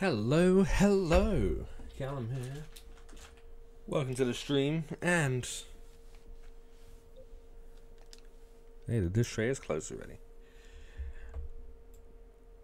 Hello, hello. Callum here. Welcome to the stream, and hey, the dish tray is closed already.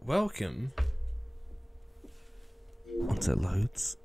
Welcome. Once it loads,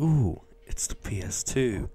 ooh, it's the PS2.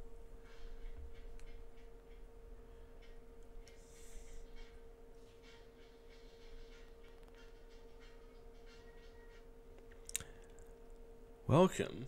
Welcome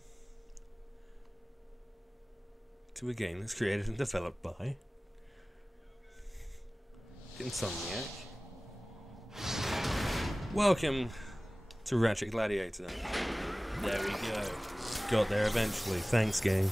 to a game that's created and developed by Insomniac. Welcome to Ratchet Gladiator. There we go. Got there eventually. Thanks, game.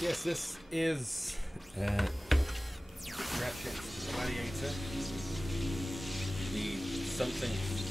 Yes, this is uh, Ratchet Gladiator. The something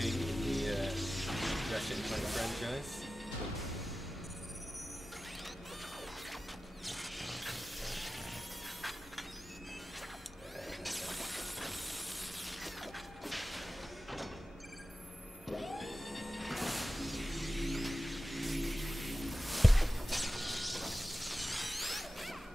the uh, and franchise.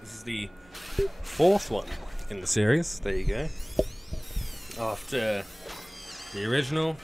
This is the fourth one in the series. There you go. After the original,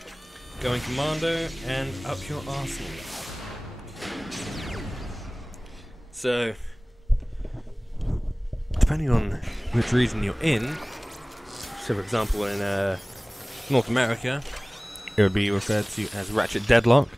Going Commando, and Up Your Arsenal. So, depending on which region you're in, so for example in uh, North America, it would be referred to as Ratchet Deadlock.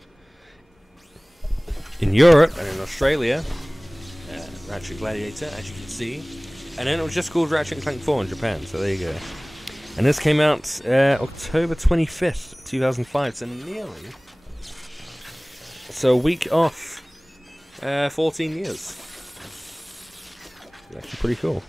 In Europe and in Australia, uh, Ratchet Gladiator, as you can see. And then it was just called Ratchet and Clank 4 in Japan, so there you go. And this came out uh, October 25th, 2005, so nearly. So a week off uh, 14 years. Actually pretty cool.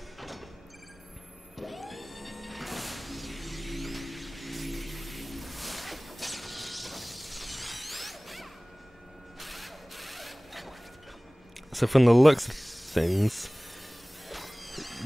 So from the looks of things,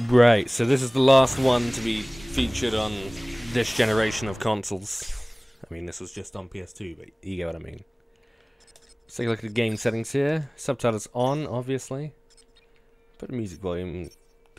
right, so this is the last one to be featured on this generation of consoles. I mean, this was just on PS2, but you get what I mean. Let's take a look at the game settings here. Subtitles on, obviously. Put the music volume,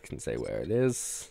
can say where it is.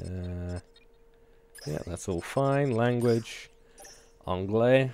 Uh, yeah, that's all fine. Language, Anglais,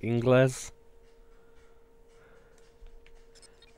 Ingles,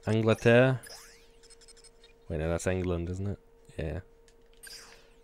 Angleterre. Wait, no, that's England, isn't it? Yeah.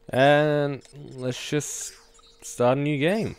And let's just start a new game.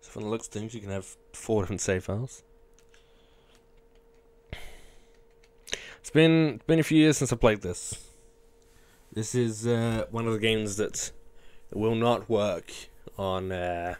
So from the looks of things, you can have four different save files. It's been been a few years since I played this. This is uh, one of the games that will not work on uh,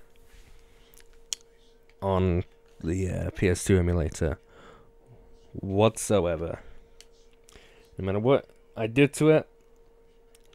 on the uh, PS2 emulator whatsoever. No matter what I did to it,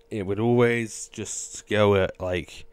it would always just go at like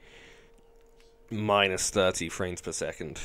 minus 30 frames per second.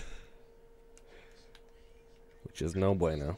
Which is no bueno.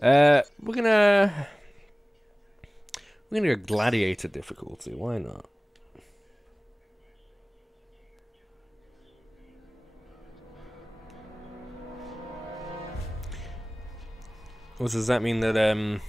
Uh, we're gonna... We're gonna go gladiator difficulty, why not? What does that mean that um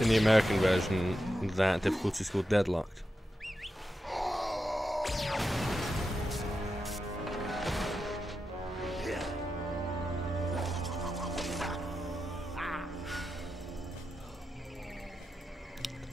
in the American version that difficulty is called deadlocked? I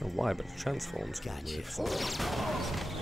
don't know why, but it transforms can move. So. A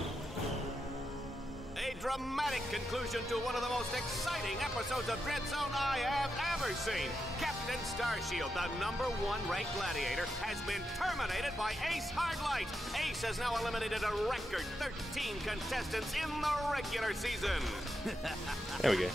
dramatic conclusion to one of the most exciting episodes of Dread Zone I have ever seen. Captain Starshield, the number one ranked gladiator, has been terminated by Ace Hardlight. Ace has now eliminated a record 13 contestants in the regular season. There we go.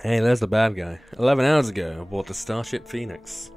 Hey, there's the bad guy. 11 hours ago, I bought the Starship Phoenix.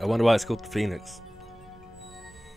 I wonder why it's called the Phoenix.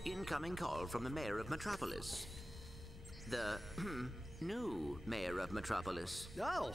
Incoming call from the mayor of Metropolis. The new mayor of Metropolis. Oh,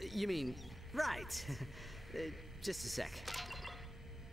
you mean right. uh, just a sec.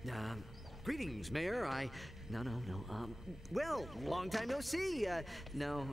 Um, greetings, Mayor. I. No, no, no. Um, well, long time no see. Uh, no.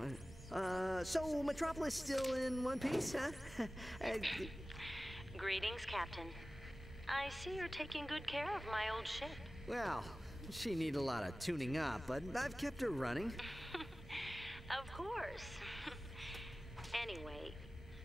Uh, uh, so Metropolis still in one piece, huh? uh, Greetings, Captain. I see you're taking good care of my old ship. Well, she need a lot of tuning up, but I've kept her running. Of course. anyway,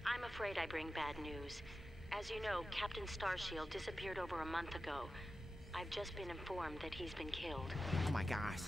I'm afraid I bring bad news. As you know, Captain Starshield disappeared over a month ago. I've just been informed that he's been killed. Oh my gosh.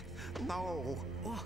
No. Oh,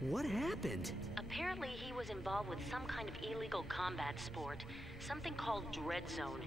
what happened? Apparently, he was involved with some kind of illegal combat sport, something called Dread Zone.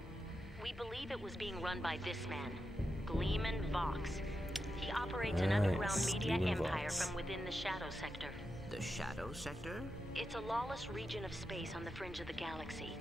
We believe it was being run by this man, Gleeman Vox. He operates ah, an underground media Gleeman empire Vox. from within the Shadow Sector. The Shadow Sector? It's a lawless region of space on the fringe of the galaxy.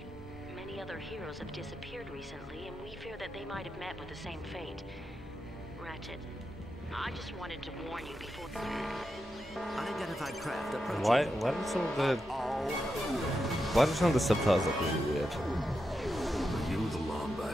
Many other heroes have disappeared recently, and we fear that they might have met with the same fate. Ratchet, I just wanted to warn you before. Unidentified craft approaching. Why? Why did some of the why did some of the subtitles look really weird?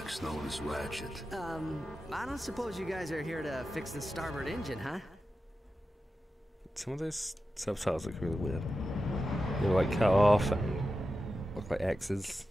You, known as Ratchet. Um, I don't suppose you guys are here to fix the starboard engine, huh? Some of those subtitles look really weird. They're like cut off and look like X's.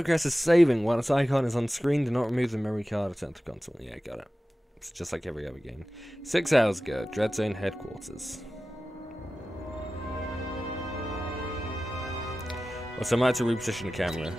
Progress is saving while its icon is on screen. Do not remove the memory card. Return to console. Yeah, got it. It's just like every other game. Six hours ago, Dread Zone headquarters. so I might have to reposition the camera.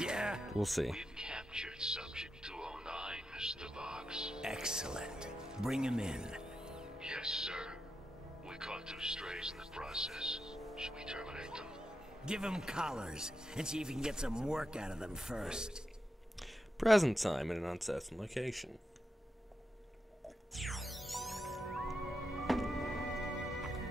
Yeah. We'll see. Captured Subject 209, Mr. Vox. Excellent. Bring him in. Yes, sir. We caught two strays in the process. Should we terminate them? Give him collars and see if you can get some work out of them first. Present time in an uncertain location.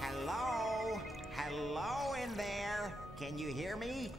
Hello? Hello in there? Can you hear me?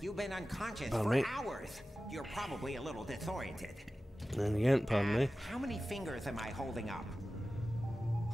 You've been unconscious Pardon for me? hours. You're probably a little disoriented. And again, pardon uh, me. How many fingers am I holding up?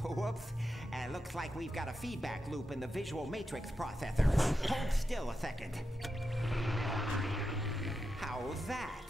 Whoops. Uh, looks like we've got a feedback loop in the visual matrix processor. Hold still a second. How's that?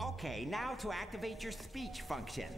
Okay, now to activate your speech function.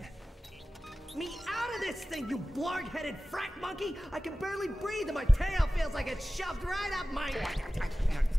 Me out of this thing, you blarg-headed frack monkey! I can barely breathe and my tail feels like it's shoved right up my... I, I,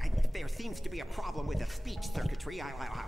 I, there seems to be a problem with the speech circuitry. I, I,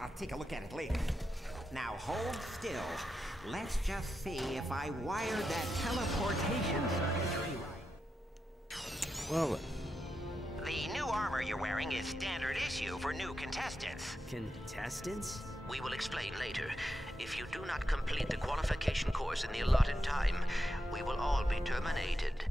will take a look at it later. Now hold still. Let's just see if I wired that teleportation circuitry right. Well, The new armor you're wearing is standard issue for new contestants. Contestants? We will explain later. If you do not complete the qualification course in the allotted time, we will all be terminated.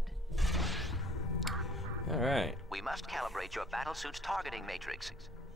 alright. We must calibrate your battlesuit's targeting matrix.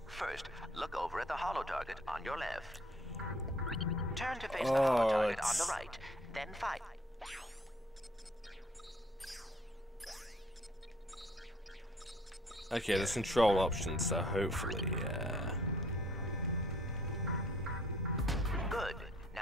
First, look over at the hollow target on your left. Turn to face the hollow Oh, target on the right, then fight. Okay, there's control options, so hopefully, uh...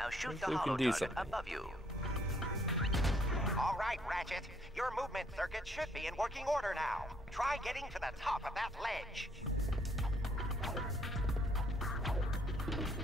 Now shoot the hollow can do target something. above you. All right, Ratchet. Your movement circuit should be in working order now. Try getting to the top of that ledge.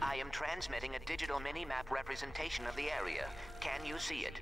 I am transmitting a digital mini-map representation of the area. Can you see it?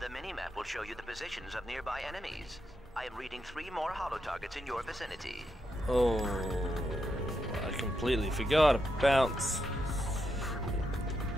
The mini-map will show you the positions of nearby enemies. I am reading three more hollow targets in your vicinity. Oh, I completely forgot about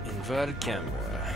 inverted camera.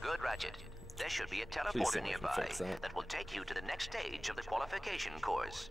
Good, Ratchet. There should be a teleporter nearby that. that will take you to the next stage of the qualification course.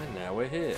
And now we're here.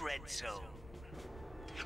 Dread Zone.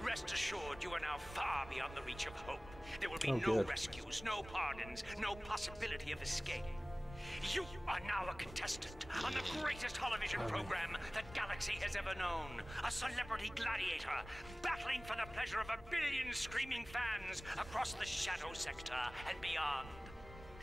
Rest assured, you are now far beyond the reach of hope. There will be Oh, no good. rescues, no pardons, no possibility of escape. You are now a contestant on the greatest television um. program that Galaxy has ever known. A celebrity gladiator battling for the pleasure of a billion screaming fans across the Shadow Sector and beyond.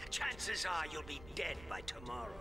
Chances are you'll be dead by tomorrow.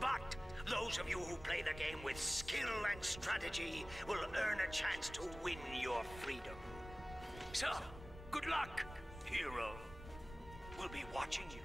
But those of you who play the game with skill and strategy will earn a chance to win your freedom. So, good luck, hero. We'll be watching you.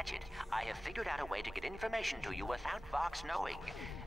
Ratchet, I have figured out a way to get information to you without Vox knowing.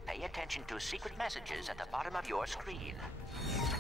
Pay attention to secret messages at the bottom of your screen.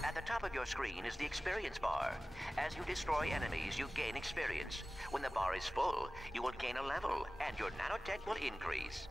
At the top of your screen is the experience bar. As you destroy enemies, you gain experience. When the bar is full, you will gain a level, and your nanotech will increase.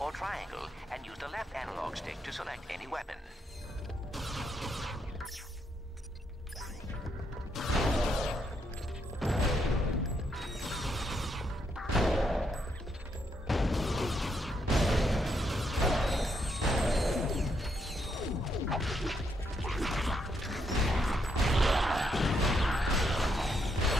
Or triangle, and use the left analog stick to select any weapon.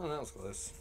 Oh, that was close.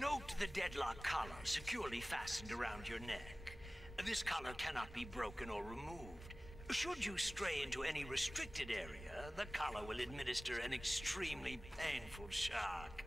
Note the deadlock collar securely fastened around your neck. This collar cannot be broken or removed. Should you stray into any restricted area, the collar will administer an extremely painful shock.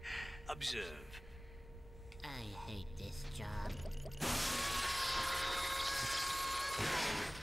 Observe. I hate this job.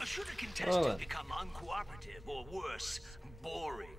Should a contestant then. become uncooperative or worse, boring,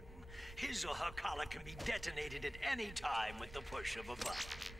his or her collar can be detonated at any time with the push of a button.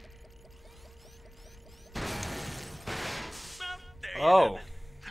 There Oh.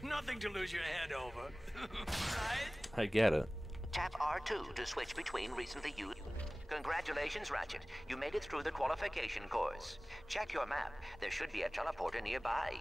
Nothing to lose your head over. right? I get it. Tap R2 to switch between recently used. Congratulations, Ratchet. You made it through the qualification course. Check your map. There should be a teleporter nearby.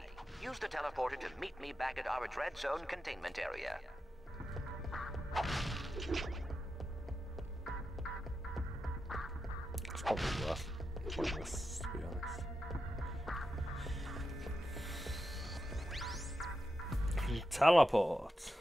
Use the teleporter to meet me back at our Dread Zone containment area. It's probably worth pointless, Teleport.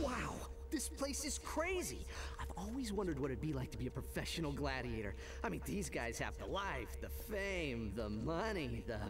Wow, this place is crazy. I've always wondered what it'd be like to be a professional gladiator. I mean, these guys have the life, the fame, the money, the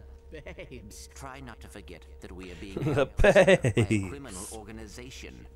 babes. Try not to forget that we are being The held by a babes. criminal organization.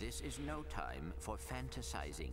This is no time for fantasizing.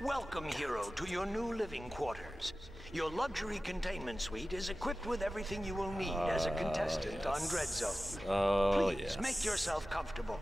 Welcome, hero, to your new living quarters. Your luxury containment suite is equipped with everything you will need as a contestant on Dread Zone. Oh, Please yes. make yourself comfortable.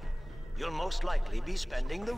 You'll most likely be spending the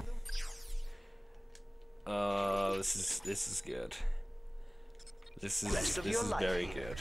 Uh, this is this is good. This is Rest this is life very here. good.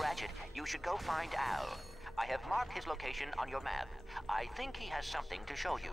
Ratchet, you should go find Al. I have marked his location on your map. I think he has something to show you.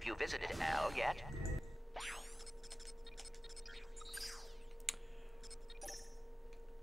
Have you visited Al yet?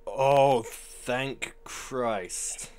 Oh, thank Christ.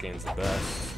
Game's the best.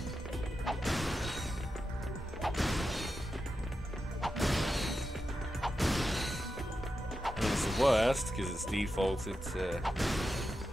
Mean, it's the worst because it's defaulted to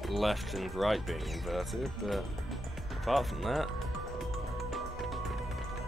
left and right being inverted, but apart from that,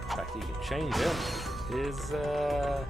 the fact that you can change it is uh,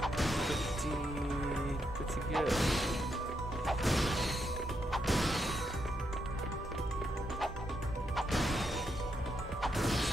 pretty pretty good.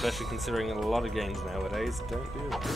Especially considering a lot of games nowadays don't do that.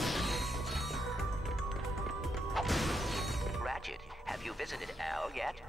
Ratchet, have you visited Al yet?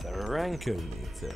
Zaranko meter.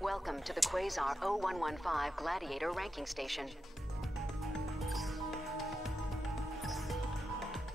Welcome to the Quasar 0115 Gladiator ranking station.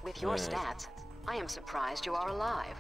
With your Right. stats, I am surprised you are alive.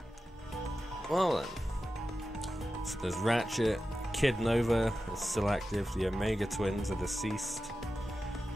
Well then. So there's Ratchet, Kid Nova is still active, the Omega twins are deceased.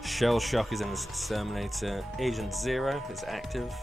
Shell Shock is in the Exterminator, Agent Zero is active.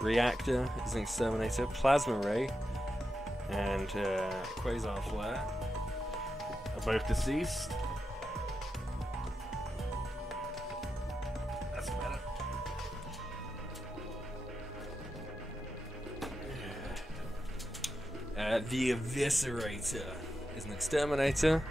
Reactor is an Exterminator, Plasma Ray and uh, Quasar Flare are both deceased. Uh, the Eviscerator is an exterminator.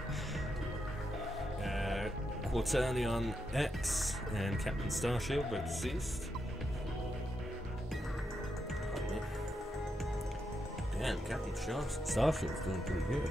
Uh, Quaternion X and Captain Starshield both deceased. Damn, Captain Star- Starshield's doing pretty good.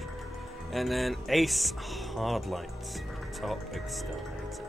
And then Ace Hardlight, top exterminator.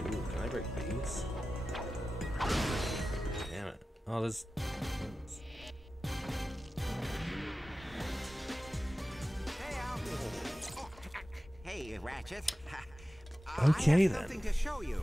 Ooh, can I break these? Damn it. Oh, there's. Hey, Ratchet. Okay, I have then. something to show you.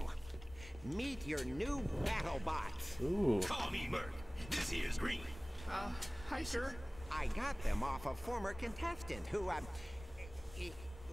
Meet your new battle bots. Ooh. Call me Merc. This here's Green. Uh, hi, sir. I got them off a former contestant who, um,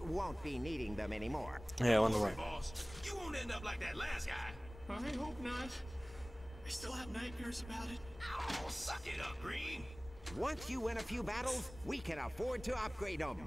won't be needing them anymore. Yeah, I wonder why. Boss, you won't end up like that last guy. I hope not. I still have nightmares about it. Oh, suck it up, Green. Once you win a few battles, we can afford to upgrade them.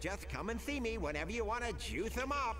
Just come and see me whenever you want to juice them up.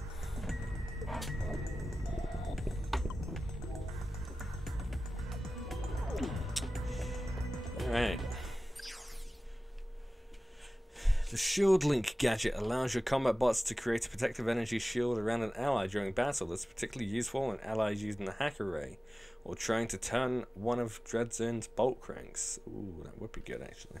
Shield Link gadget allows your combat bots to create a protective energy shield around an ally during battle that's particularly useful when allies using the hack array or trying to turn one of Dreadzone's bolt cranks. Ooh, that would be good actually.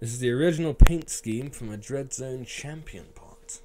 This is the original paint scheme from a Dreadzone champion pot.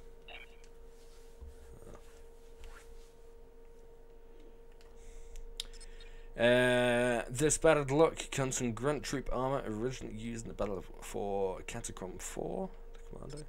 Uh, this battered look comes from Grunt Troop armor originally used in the battle for Catacrom 4, the commando.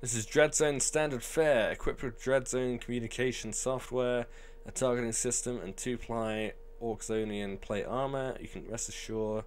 This is Dreadzone standard fare, equipped with Dreadzone communication software, a targeting system, and two-ply Orczonian plate armor. You can rest assured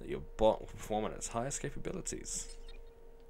that your bot will perform at its highest capabilities.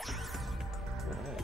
Alright.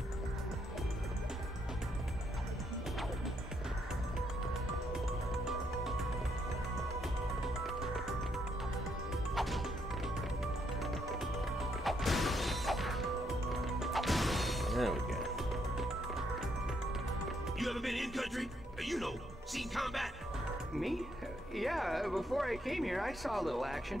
Saw a little action.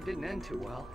It didn't end too well.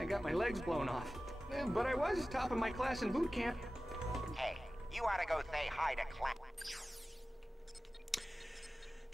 I got my legs blown off. But I was top of my class in boot camp. Hey, you ought to go say hi to Clank.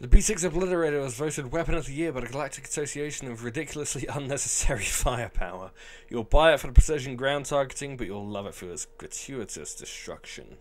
The B6 Obliterator was voted Weapon of the Year by the Galactic Association of Ridiculously Unnecessary Firepower. You'll buy it for the precision ground targeting, but you'll love it for its gratuitous destruction.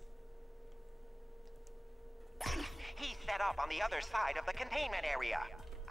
He's set up on the other side of the containment area.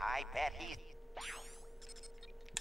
I bet he's.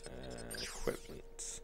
Uh, equipment.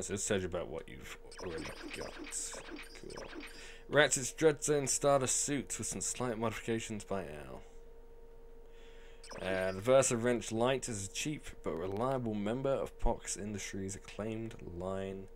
So it you about what you've already got. Cool. Ratchet's Dreadzone starter suit with some slight modifications by Al. Uh, the Versa Wrench Light is a cheap but reliable member of Vox Industries' acclaimed line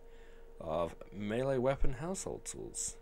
of melee weapon household tools.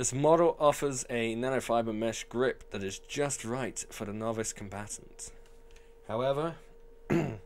This model offers a nanofiber mesh grip that is just right for the novice combatant. However,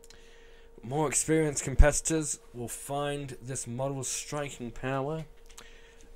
More experienced competitors will find this model's striking power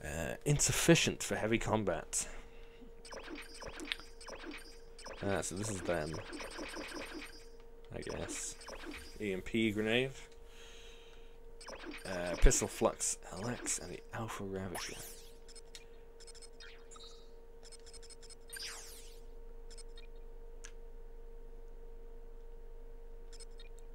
uh, insufficient for heavy combat. Ah, so this is them. I guess. EMP grenade. Uh, Pistol Flux LX and the Alpha Ravager.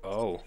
Oh.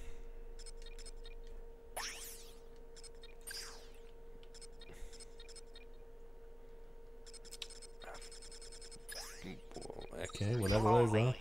Okay, whatever those are.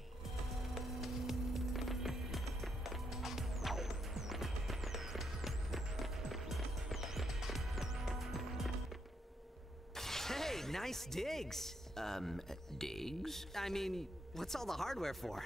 Hey, nice digs. Um, digs? I mean, what's all the hardware for?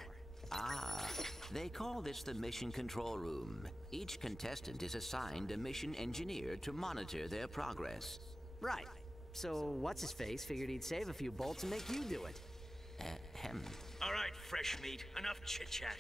Ah, they call this the mission control room. Each contestant is assigned a mission engineer to monitor their progress. Right. So, what's his face figured he'd save a few bolts and make you do it. Uh, hem. All right, fresh meat. Enough chit chat.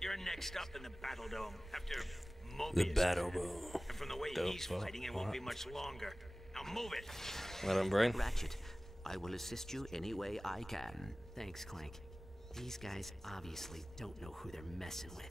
You're next up in the battle dome after Mobius. The battle dome. And from the way Dope, he's uh, fighting, it won't be much longer. Now move it. Let him Brain. Ratchet, I will assist you any way I can. Thanks, Clank. These guys obviously don't know who they're messing with.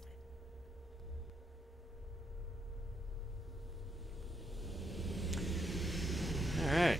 Alright.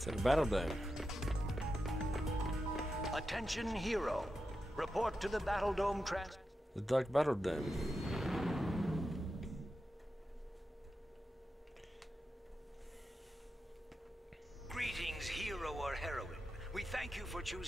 To the battle dome. Attention, hero. Report to the Battle Dome trans. The Dark Battle Dome. Greetings, hero or heroine. We thank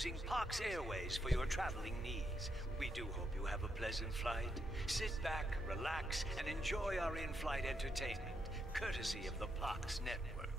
you for choosing Vox Airways for your traveling needs. We do hope you have a pleasant flight. Sit back, relax, and enjoy our in-flight entertainment, courtesy of the Vox Network.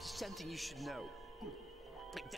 Something you should know.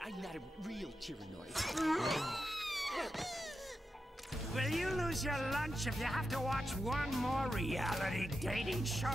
I'm not a real Tyrannoid. Will you lose your lunch if you have to watch one more reality dating show?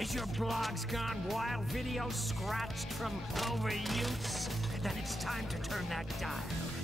Is your blog's gone wild, videos scratched from overuse? Then it's time to turn that dial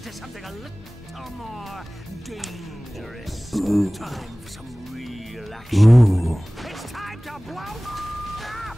to something a little more dangerous. Ooh. Time for some real action. Ooh. It's time to blow up!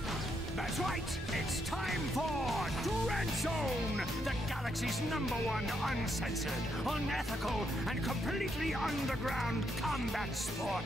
That's right, it's time for Dread Zone, the galaxy's number one uncensored, unethical, and completely underground combat sport.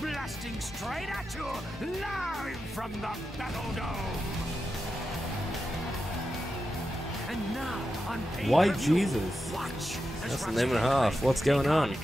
Blasting straight at you, live from the Battle Dome. And now, on Why Jesus? Watch That's the name and a half. What's going on?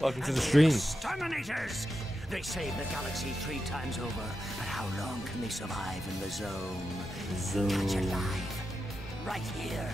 Welcome to the stream. They saved the galaxy three times over, but how long can they survive in the zone? Catch it live, right here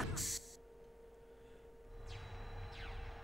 on Vox.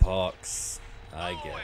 Pox. I get it.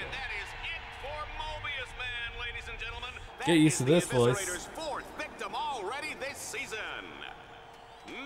Get used to this voice. Fourth victim already this season.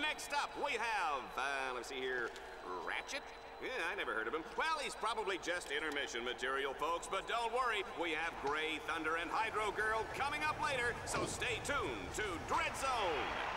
Next up, we have, uh, let's see here, Ratchet. Yeah, I never heard of him. Well, he's probably just intermission material, folks, but don't worry. We have Gray Thunder and Hydro Girl coming up later, so stay tuned to Dread Zone.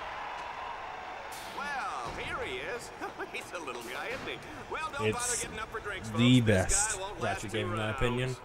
Well, here he is. he's a little guy, isn't he? Well, don't bother It's getting up for drinks, folks. the best won't last Ratchet game in my opinion.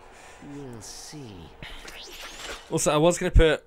We'll see. Also, I was going to put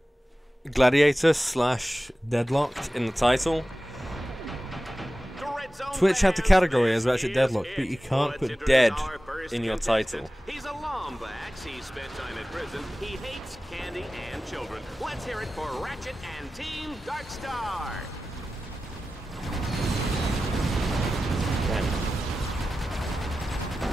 Gladiator slash Deadlocked in the title. Twitch had the category as Ratchet Deadlocked, but you can't put dead in your title. He's a Lombax. He spent time in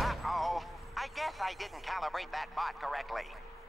Uh-oh. I guess I didn't calibrate that bot correctly.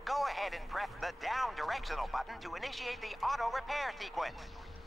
Go ahead and press the down directional button to initiate the auto repair sequence.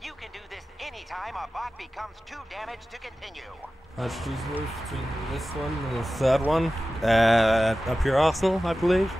You can do this anytime a bot becomes too damaged to continue. I'd choose which between this one and the third one. Uh, up your arsenal, I believe.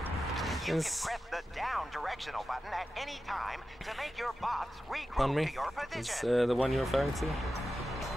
You can Press the down directional button at any time to make your bots regroup on me? to your Is position. uh, the one you're referring to?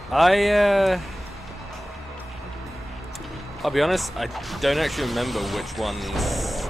I uh, I'll be honest. I don't actually remember which ones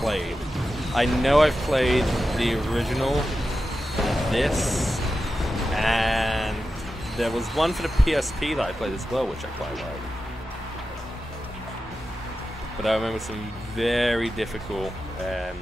played. I know I've played the original, this, and there was one for the PSP that I played as well, which I quite liked. But I remember some very difficult, um,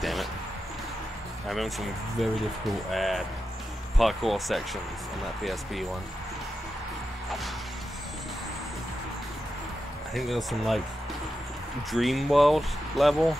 damn it. I remember some very difficult uh, parkour sections on that PSP one. I think there was some like Dream World level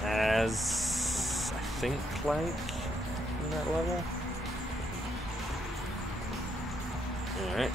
as I think like in that level. Alright.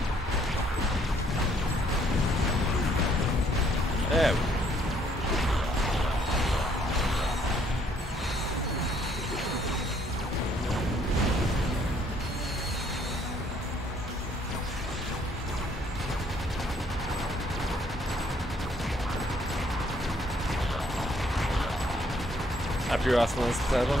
After your Osmond 7.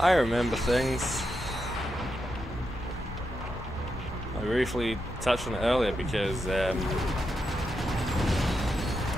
I remember things. I briefly touched on it earlier because um,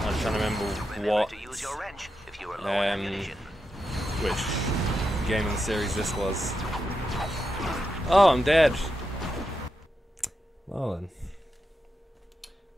I was trying to remember what um, which game in the series this was. Oh, I'm dead. Well then.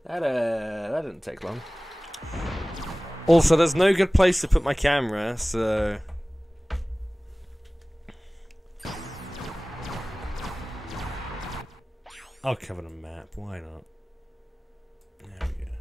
That uh that didn't take long. Also, there's no good place to put my camera, so... I'll cover the map, why not? There we go.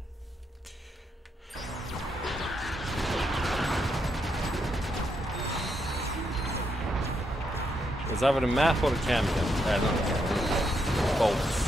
It's either the map or the camera. Uh, not camera. Bolts.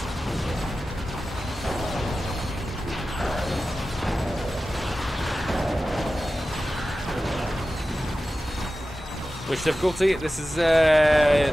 Which difficulty? This is uh,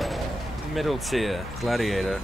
middle tier, Gladiator.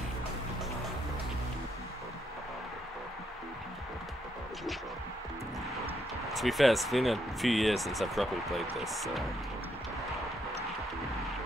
To be fair, it's been a few years since I've properly played this, so...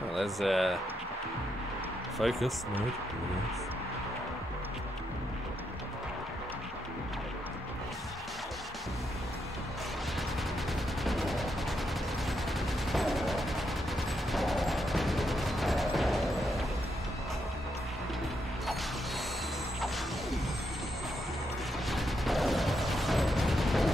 Oh, there's uh, focus mode. Yes.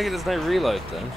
Take it there's no reload then.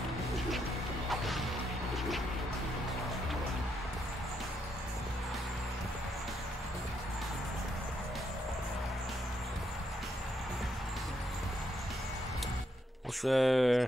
So...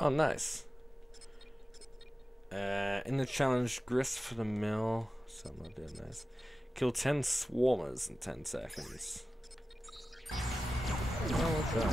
Oh, nice. Uh, in the challenge, grist for the mill. So I'm not doing this. Kill 10 swarmers in 10 seconds. Oh, okay.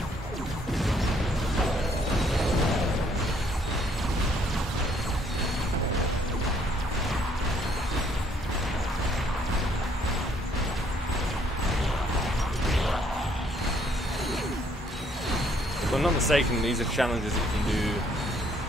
If I'm not mistaken, these are challenges that you can do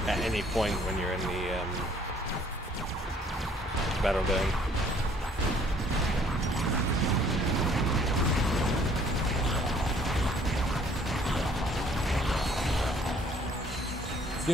at any point when you're in the um, battle. Game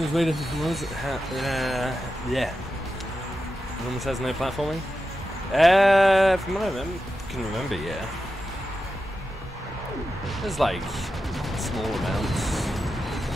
way different from others. Uh, yeah. It almost has no platforming. Uh, from what I remember, can remember, yeah. There's like small amounts.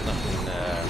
Nothing, uh,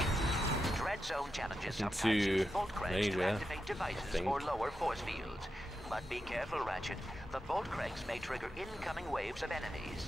Dread zone challenges nothing sometimes too use bolt cranks to major. activate devices or lower force fields. But be careful, Ratchet. The bolt cranks may trigger incoming waves of enemies.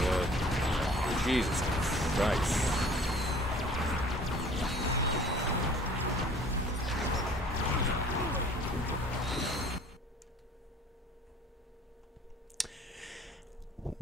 Uh, Jesus Christ.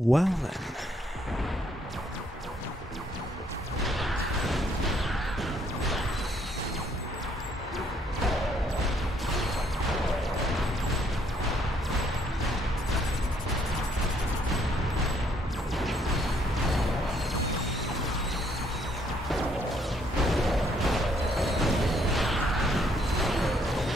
Well then.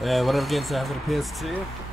Uh, whatever games I have on the PS2.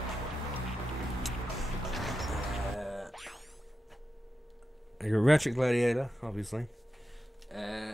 Ratchet Gladiator, obviously. Uh,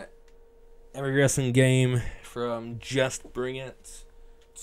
every wrestling game from Just Bring It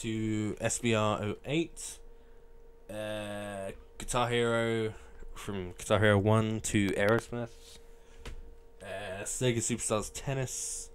to SVR 08. Uh, Guitar Hero from Guitar Hero 1 to Aerosmith. Uh, Sega Superstars Tennis.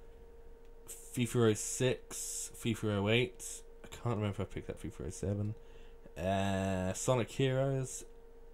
FIFA 06. FIFA 08. I can't remember if I picked up FIFA 07. Uh, Sonic Heroes.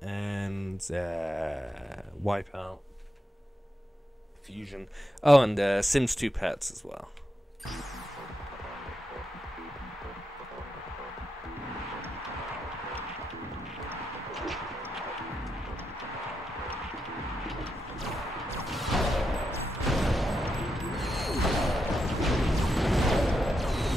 And uh, Wipeout. Fusion. Oh, and uh, Sims 2 Pets as well.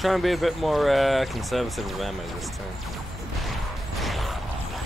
Try and be a bit more uh, conservative with ammo this time.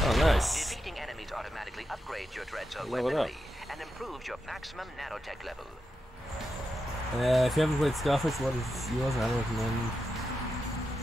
Oh, nice. Defeating enemies automatically upgrades your dread Level up. weaponry and improves your maximum nanotech level. Uh, if you haven't played Scarface, what is yours? I don't recommend.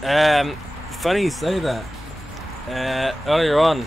Um, funny you say that. Uh, earlier on,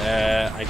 uh, I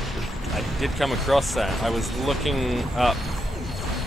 I did come across that. I was looking up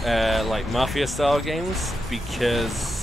uh, like mafia style games because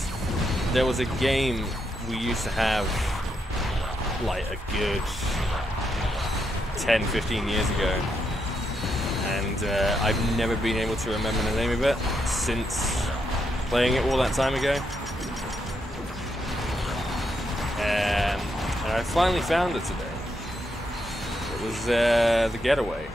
there was a game we used to have like a good 10, 15 years ago. And uh, I've never been able to remember the name of it since playing it all that time ago. Um, and I finally found it today. It was uh, The Getaway.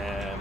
Um,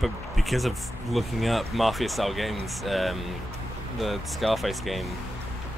but because of looking up mafia style games, um, the Scarface game,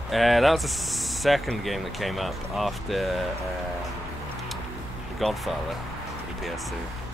uh, that was the second game that came up after um, The Godfather for the PS2.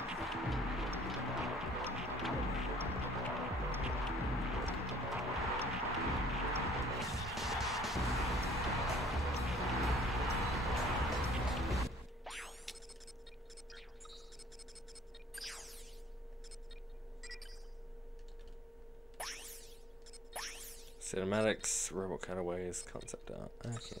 Cinematics, Robot Cutaways, concept art. Okay.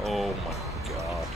Oh my god.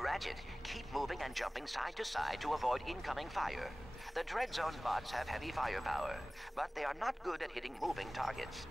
Ratchet, keep moving and jumping side to side to avoid incoming fire. The Dread Zone bots have heavy firepower, but they are not good at hitting moving targets.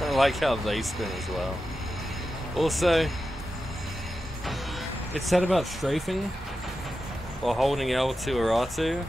I like how they spin as well. Also, it said about strafing or holding L2 or R2.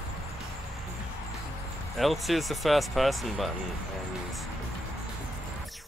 L2 is the first person button, and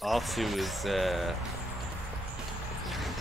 R2 is uh,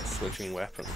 switching weapons.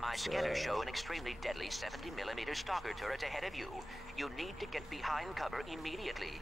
My scanners show an extremely deadly 70mm stalker turret ahead of you. You need to get behind cover immediately.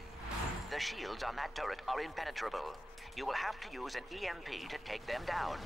The shields on that turret are impenetrable. You will have to use an EMP to take them down.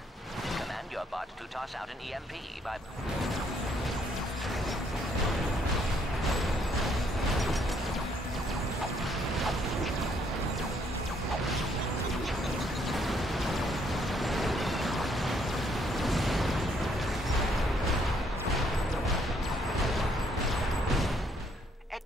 Command your bot to toss out an EMP by...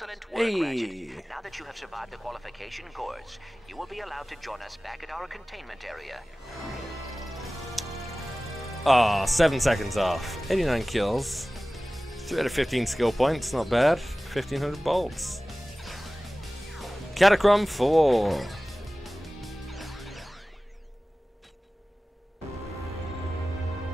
Excellent work, Hey. Ratchet. Now that you have survived the qualification course, you will be allowed to join us back at our containment area. Ah, seven seconds off. 89 kills. 3 out of 15 skill points, not bad. 1500 bolts. Catacrom 4.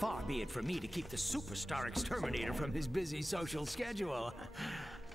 Far be it from me to keep the superstar exterminator from his busy social schedule.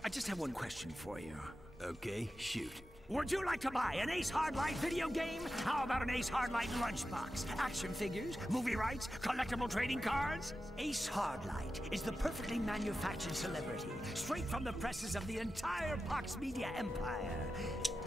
I just have one question for you. Okay, shoot. Would you like to buy an Ace Hardlight video game? How about an Ace Hardlight lunchbox? Action figures, movie rights, collectible trading cards? Ace Hardlight is the perfectly manufactured celebrity, straight from the presses of the entire Vox Media empire.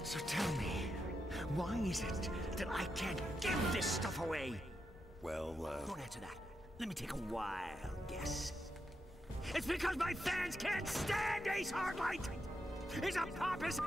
So tell me, why is it that I can't give this stuff away? Well, uh... Don't answer that. Let me take a wild guess. It's because my fans can't stand Ace Hardlight! He's a pompous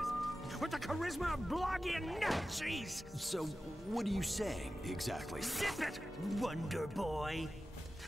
with the charisma of blogging nut cheese! So, what are you saying, exactly? Zip it, Wonder Boy!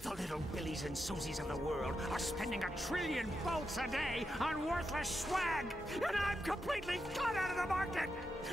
The little Billies and Susies of the world are spending a trillion bolts a day on worthless swag, and I'm completely cut out of the market!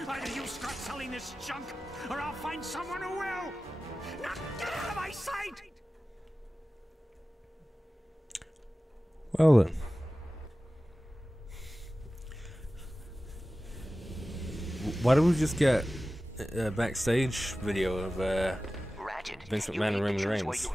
Either you start selling this junk, or I'll find someone who will! Now get out of my sight! Well then. Why don't we just get a backstage video of uh, Ratchet, Vince you McMahon and Roman choose where Reigns?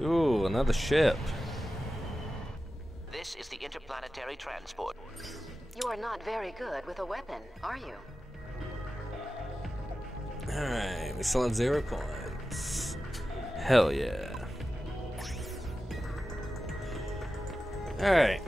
Ooh, another ship. This is the interplanetary transport. You are not very good with a weapon, are you? Alright, we still have zero points. Hell yeah. Alright.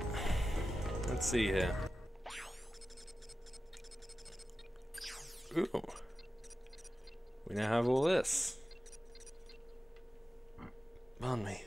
Let's see here. Ooh. We now have all this. On me.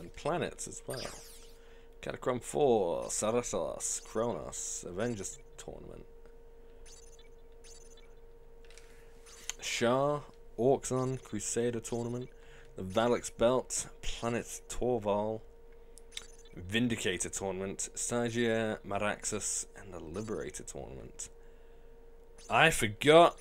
And planets as well. Catacrom 4, Sarathos, Kronos, Avengers Tournament. Shaar, Orxon, Crusader Tournament, the Valix Belt, Planet Torval, Vindicator Tournament, Stygia, Maraxus, and the Liberator Tournament. I forgot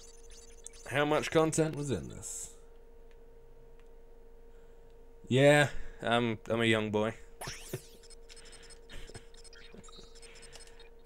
how much content was in this. Yeah, I'm I'm a young boy.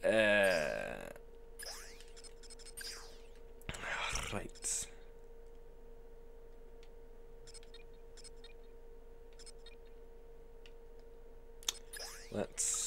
uh, right. Let's.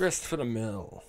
Grist for the mill.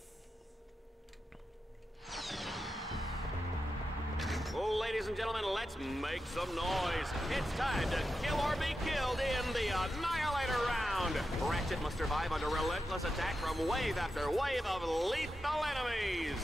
Oh, ladies and gentlemen, let's make some noise. It's time to kill or be killed in the Annihilator round. Ratchet must survive under relentless attack from wave after wave of lethal enemies.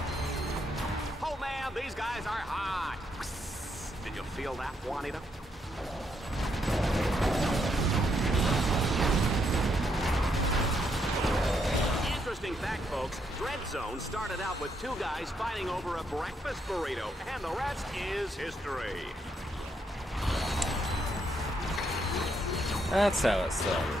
That's how it started.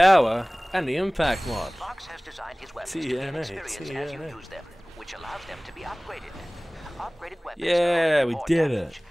Power and the impact mod. Vox has designed his weapons to TNA, as you use them, which allows them to be upgraded. Upgraded weapons Yeah, not only do we did damage, it.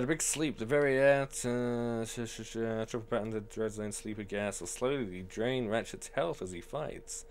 The big sleep, the very out, uh, sh sh sh uh, triple pattern, the dread zone sleeper gas will slowly drain Ratchet's health as he fights.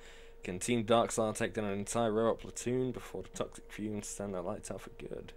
Can Team Darkstar take down an entire robot platoon before the toxic fumes stand their lights out for good?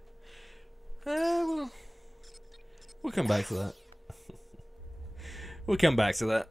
Uh, we'll, we'll come back to that. we'll come back to that.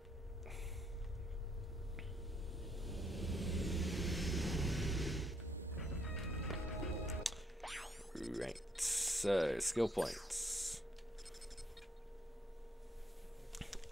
Right, so skill points.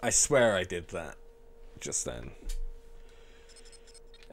I swear I did that just then.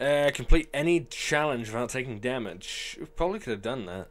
Uh, complete any challenge without taking damage. Probably could have done that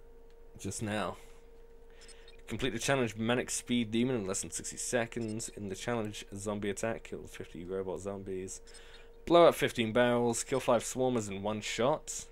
just now. Complete the challenge Manic Speed Demon in less than 60 seconds. In the challenge Zombie Attack, kill 50 robot zombies. Blow up 15 barrels. Kill 5 swarmers in one shot.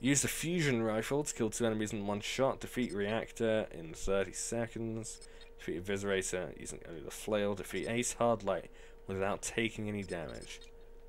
Use the fusion rifle to kill two enemies in one shot. Defeat reactor in 30 seconds. Defeat Eviscerator using only the flail. Defeat Ace Hardlight without taking any damage.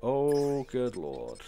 Oh, good lord.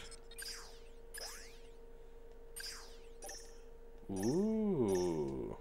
Ooh.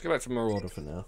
Let's go back to Marauder for now.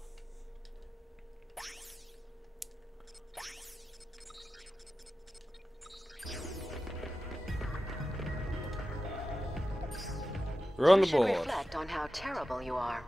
We're on you the should board. reflect on how terrible you are.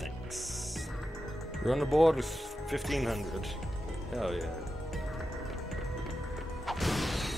Thanks. We're on the board with 1500. Hell yeah.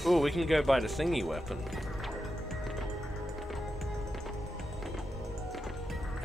Oh, we can go buy the thingy weapon.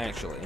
Actually.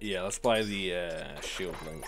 Yeah, let's buy the uh, shield link.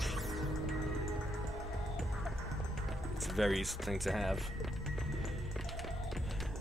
It's a very useful thing to have.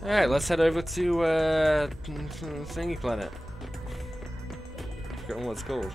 Alright, let's head over to uh, Thingy Planet. Forgotten what it's called.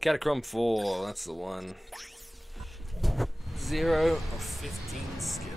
Catacrom 4, that's the one. Zero of 15 skills.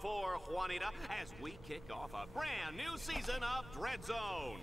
4, Juanita, as we kick off a brand new season of Dread Zone.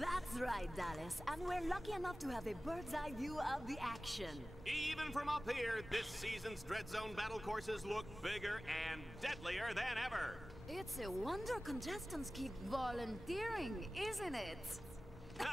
That's right, Dallas. And we're lucky enough to have a bird's eye view of the action. Even from up here, this season's Dread Zone battle courses look bigger and deadlier than ever. It's a wonder contestants keep volunteering, isn't it?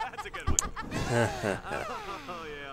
That's a good one. oh, yeah.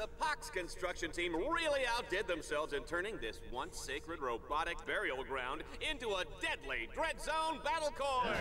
The Vox construction team really outdid themselves in turning this once sacred robotic burial ground into a deadly Dread Zone battle course.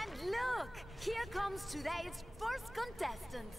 And look, here comes today's first contestant.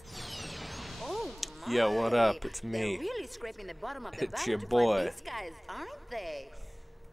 Oh my! Yo, what up? It's me. They're really scraping the bottom of the It's barrel your to boy. find these guys, aren't they?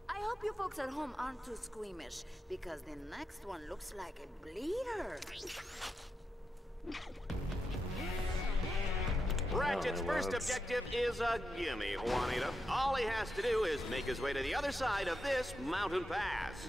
I hope you folks at home aren't too squeamish, because the next one looks like a bleeder. Ratchet's Oh, first objective is a gimme, Juanita. All he has to do is make his way to the other side of this mountain pass.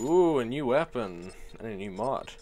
Ooh, a new weapon and a new mod.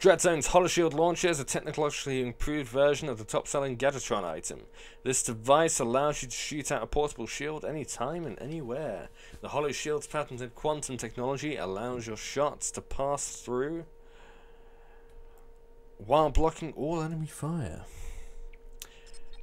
Dreadzone's Holoshield launcher is a technologically improved version of the top-selling Gadgetron item. This device allows you to shoot out a portable shield anytime and anywhere. The Holoshield's patented quantum technology allows your shots to pass through while blocking all enemy fire.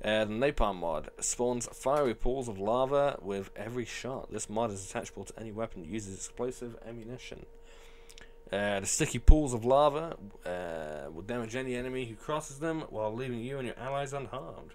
Uh, the Napalm mod spawns fiery pools of lava with every shot. This mod is attachable to any weapon that uses explosive ammunition. Uh, the sticky pools of lava uh, will damage any enemy who crosses them while leaving you and your allies unharmed.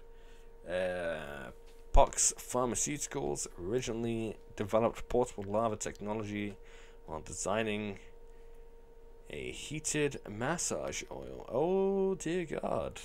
Uh, Vox Pharmaceuticals originally developed portable lava technology while designing a heated massage oil. Oh dear God.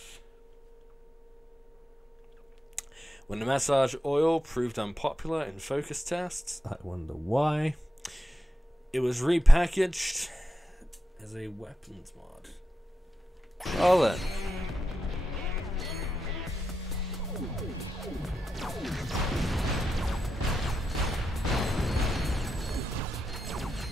When the massage oil proved unpopular in focus tests, I wonder why, it was repackaged as a weapons mod. Well then.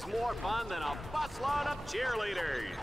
Is more fun than a busload of cheerleaders.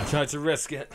I tried to risk it.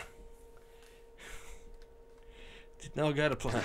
Did not get a plan.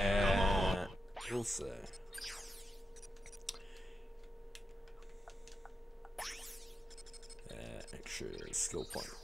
Uh, also. Uh, extra skill points.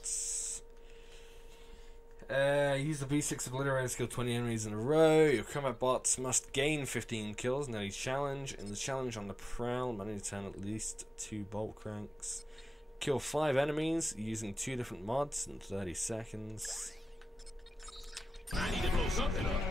Uh, use the B6 obliterator to kill 20 enemies in a row. Your combat bots must gain 15 kills in any challenge. In the challenge on the prowl, manage to turn at least two bolt cranks. Kill five enemies using two different mods in 30 seconds. I need to blow something up.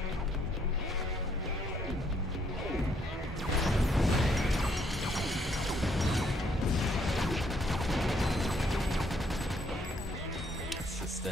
Let's just uh,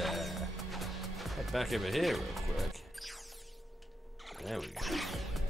head back over here real quick. There we go.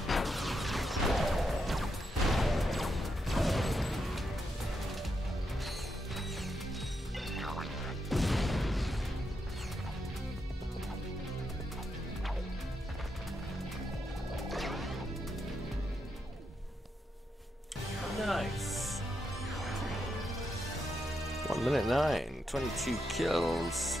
109, 22 kills.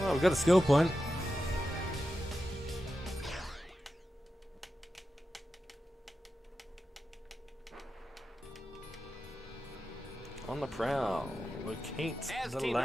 Well, we've got a skill point.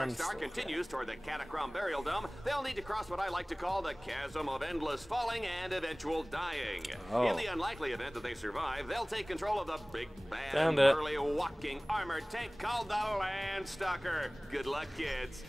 As the Team land. Darkstar continues toward the Catacomb Burial Dome, they'll need to cross what I like to call the chasm of endless falling and eventual dying. Oh. In the unlikely event that they survive, they'll take control of the big, bad, Found it. burly, walking armored tank called the Landstalker. Good luck, kids.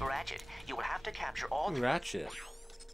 Ratchet, you will have to capture all Ratchet.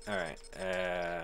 Alright, uh,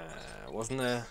wasn't there.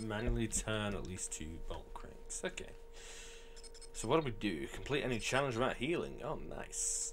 Manually turn at least two bolt cranks. Okay. So what do we do? Complete any challenge without healing. Oh, nice.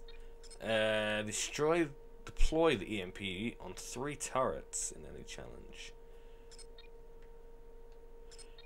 Uh, destroy, deploy the EMP on three turrets in any challenge.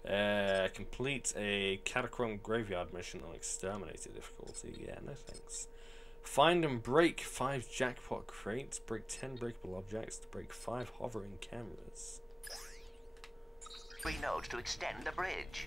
Uh, complete a Catacrom Graveyard mission on Exterminator difficulty. Yeah, no thanks. Find and break five jackpot crates. Break ten breakable objects to break five hovering cameras. three nodes to extend the bridge.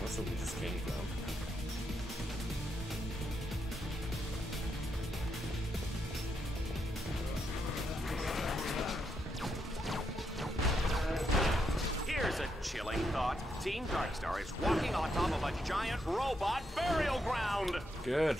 That's where we just came from. chilling thought. Team Darkstar is walking on top of a giant robot burial ground. Good.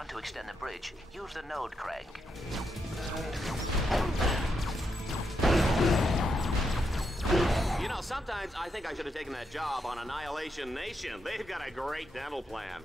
Want to extend the bridge, use the node crank. You know, sometimes I think I should have taken that job on Annihilation Nation. They've got a great dental plan.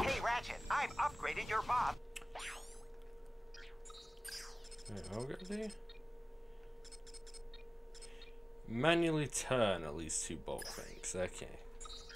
Hey, Ratchet, I've upgraded your bot. Wait, I'll get there. Manually turn at least two bolt cranks. Okay.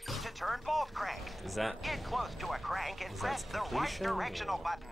To turn both cranks. Is that Get close to a crank and press the right directional button.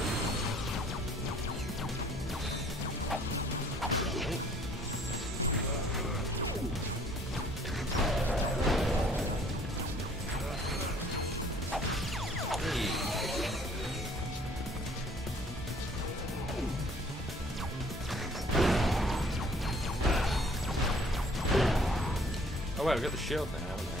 Wait, I've got the shield now, haven't I?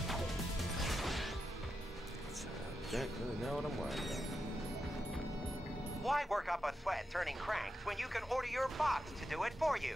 So, uh, don't really know what I'm wearing. Why work up a sweat turning cranks when you can order your bots to do it for you?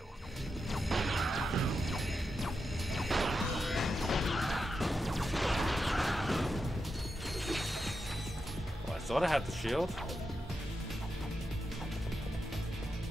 Oh, I thought I had the shield.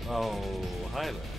Oh, hi there.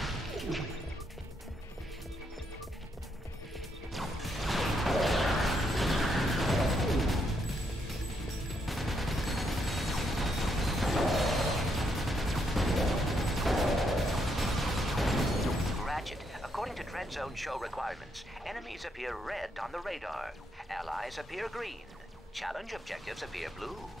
Challenge objectives appear blue.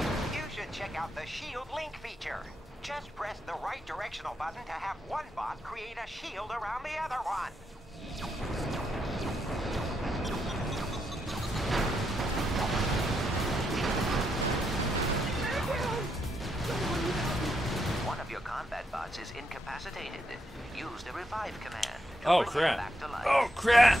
Incapacitated. Use the revive command. Oh crap. back to life. Oh crap!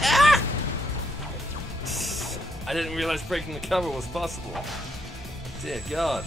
Ah! I didn't realize breaking the cover was possible. Dear God.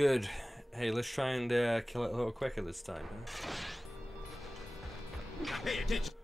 Good. Hey, let's try and uh, kill it a little quicker this time. Huh? Pay attention.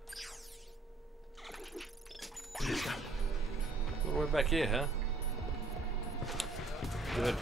All the way back here, huh? Good.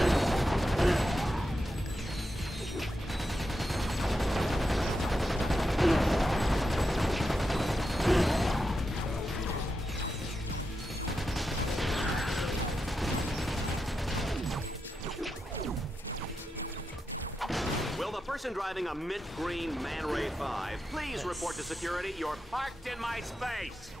Person driving a mint green Man Ray 5 please report to security? You're parked in my space.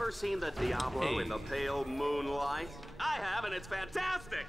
Ever seen the Diablo in the pale moonlight? I have, and it's fantastic!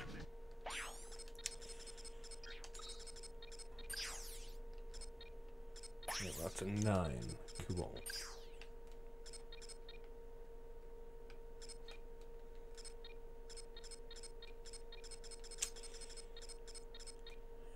Yeah, that's a nine. Cool.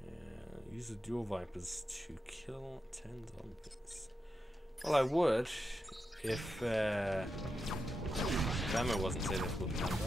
Yeah, use the dual vipers to kill ten zombies. Well, I would if uh, Bama wasn't difficult to come by.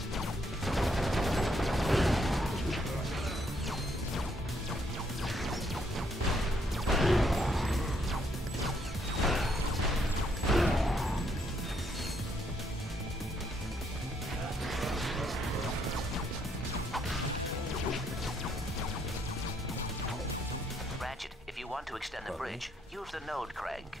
Ratchet, if you want to extend the bridge, use the node crank.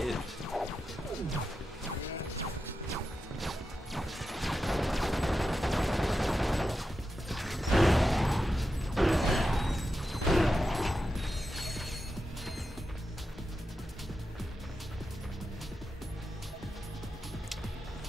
I.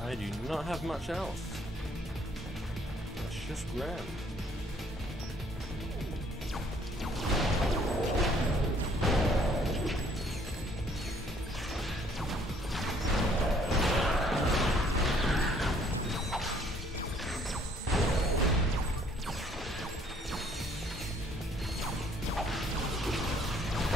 I do not have much else.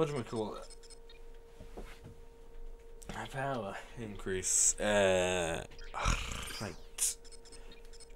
What do we call it? Power increase. Uh right.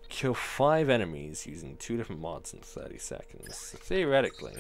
Kill five enemies using two different mods in 30 seconds. Theoretically.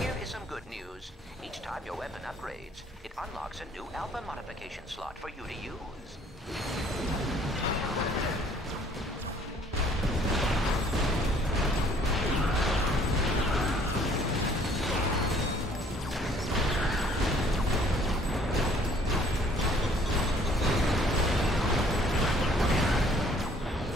Here is some good news. Each time your weapon upgrades, it unlocks a new alpha modification slot for you to use.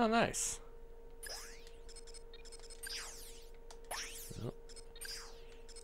Oh, nice.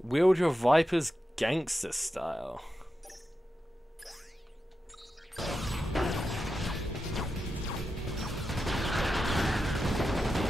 Wield your Viper's gangster style.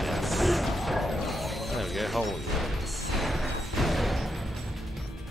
Yes. There we go, Holy Warriors.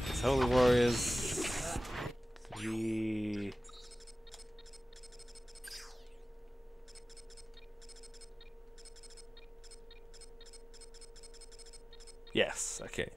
It's Holy Warriors. Three. Yes, okay.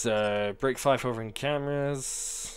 So, break five hovering cameras.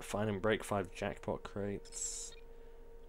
Find and break five jackpot crates.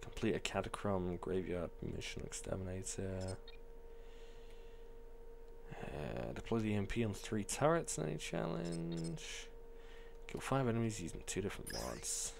Complete a Catacrom Graveyard mission exterminator. Uh, deploy the EMP on three turrets in any challenge. Kill five enemies using two different mods.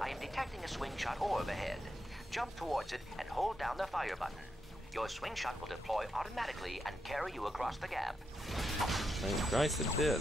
I am detecting a swing shot orb ahead. Jump towards it and hold down the fire button. Your swing shot will deploy automatically and carry you across the gap. Thank Christ it did.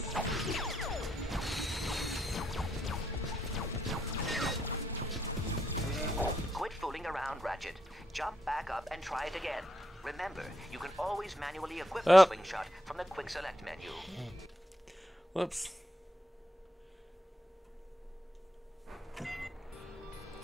Quit fooling around, Ratchet. Jump back up and try it again. Remember, you can always manually equip Oh. the swing shot from the quick select menu. Whoops.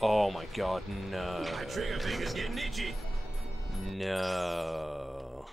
Oh my god, no. My trigger finger's getting itchy. No.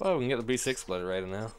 Well, we can get the B6 obliterator now.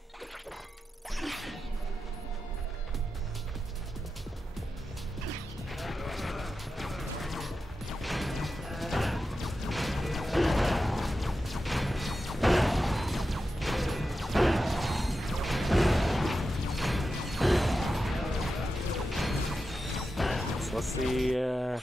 The uh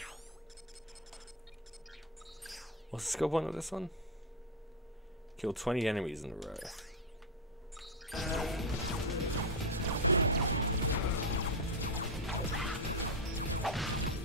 What's the skill point of this one? Kill 20 enemies in a row.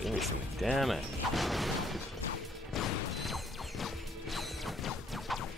Give me some damage.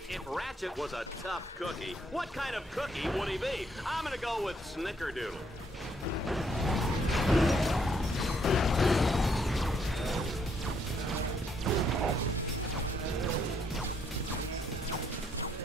If Ratchet was a tough cookie, what kind of cookie would he be? I'm gonna go with Snickerdoodle.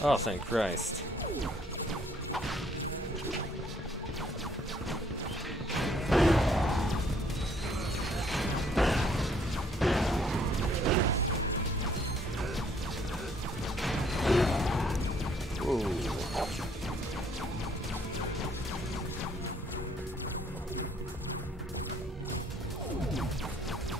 Oh, thank Christ.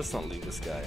Let's not leave this guy out.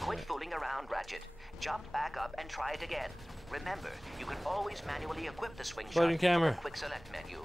Quit fooling around, Ratchet. Jump back up and try it again. Remember, you can always manually equip the swing Loading shot camera. from quick select menu.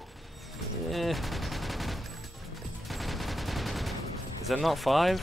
Yeah. Is that not five?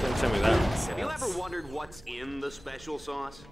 Don't tell me that. Have you ever wondered what's in the special sauce?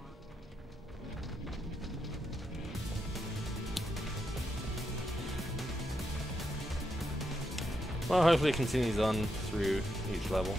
Well, hopefully it continues on through each level.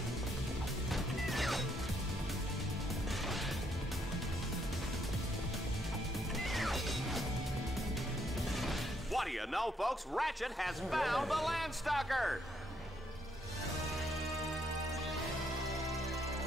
What do you know, folks? Ratchet has found the Landstalker!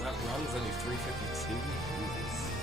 That run's only 352.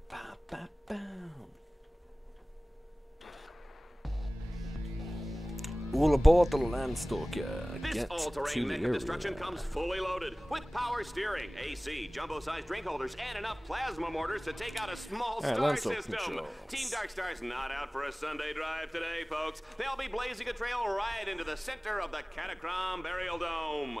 All aboard the Landstalker. This all-terrain mecha destruction comes fully loaded with power steering, AC, jumbo-sized drink holders, and enough plasma mortars to take out a small Alright, star system. controls. Team Darkstar's not out for a Sunday drive today, folks. They'll be blazing a trail right into the center of the Catacrom Burial Dome.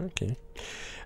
Okay.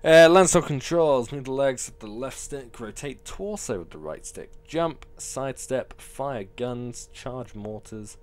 Uh, Landstalk controls. Move the legs with the left stick. Rotate torso with the right stick. Jump, sidestep, fire guns, charge mortars,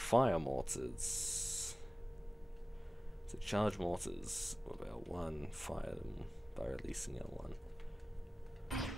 fire mortars. So charge mortars with L1, fire them by releasing L1.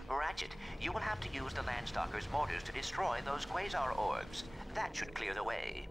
Ratchet, you will have to use the Landstalker's mortars to destroy those quasar orbs. That should clear the way.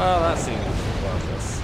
Well, that seems worthless.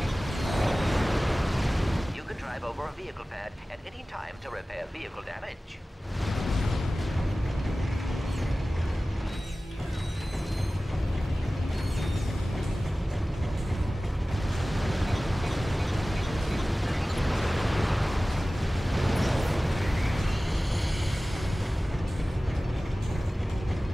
You can drive over a vehicle pad at any time to repair vehicle damage.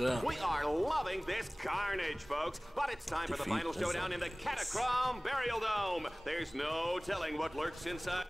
Up. We are loving this carnage, folks. But it's time for the final showdown in the Catacrom Burial Dome. There's no telling what lurks inside.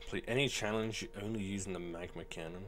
Complete any challenge only using the magma cannon.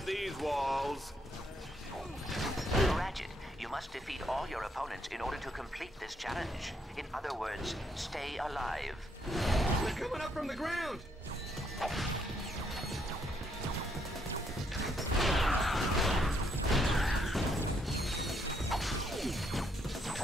These walls. Ratchet, you must defeat all your opponents in order to complete this challenge. In other words, stay alive. They're coming up from the ground!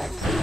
Don't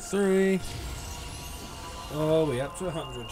Level 3. Oh, we up to 100.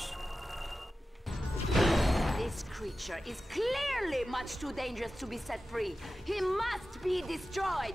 This creature is clearly much too dangerous to be set free. He must be destroyed.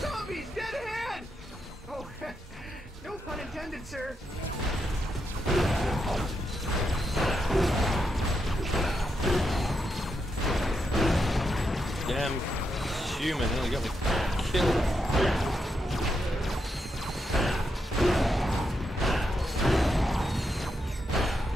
Zombies, dead ahead! Oh, no pun intended, sir. Damn human nearly got me killed.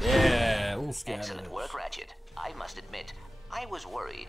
Yeah, all scattered. Excellent work, Ratchet. I must admit, I was worried.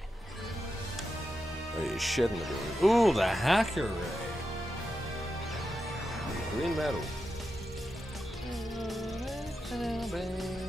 Oh, you shouldn't have been. Ooh, the hacker ray. Green metal. Mm-hmm.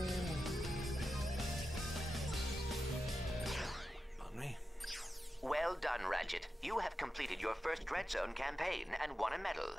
You have completed your first Dread Zone campaign and won a medal.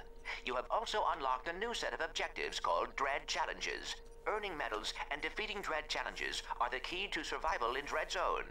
You have also unlocked a new set of objectives called Dread Challenges. Earning medals and defeating Dread Challenges are the key to survival in Dread Zone.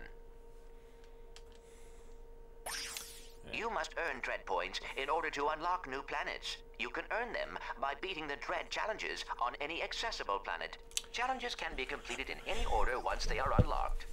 You must earn Dread points in order to unlock new planets. You can earn them by beating the Dread challenges on any accessible planet. Challenges can be completed in any order once they are unlocked.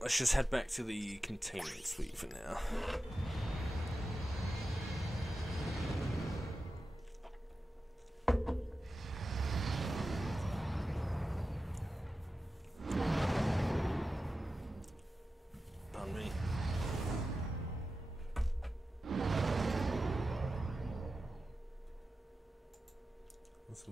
Let's just head back to the containment suite for now.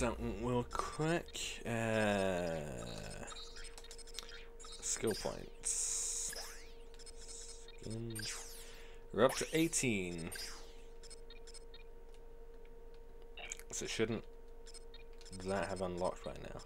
Something real quick. Uh, skill points. We're up to 18. So shouldn't that have unlocked right now?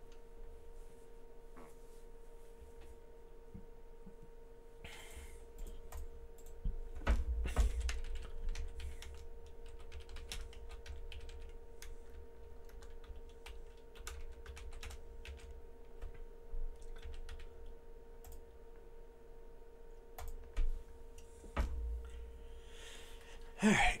Alright.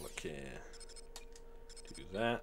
Look here. Do that.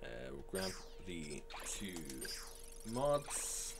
Uh, we'll grab the two mods.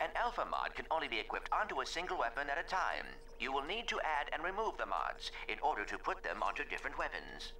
An alpha mod can only be equipped onto a single weapon at a time. You will need to add and remove the mods in order to put them onto different weapons.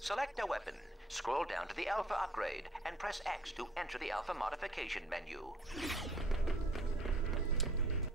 Select a weapon, scroll down to the alpha upgrade, press X to enter the alpha modification menu.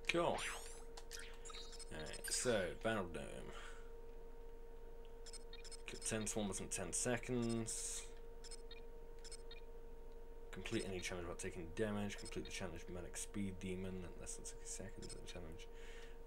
Cool. Alright, so, Battle Dome. Get 10 swarmers in 10 seconds. Complete any challenge without taking damage. Complete the challenge Manic Speed Demon in less than 60 seconds. Challenge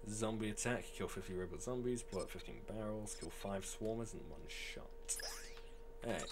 Zombie attack. Kill 50 robot zombies. Blow up 15 barrels. Kill 5 swarmers in one shot. Alright.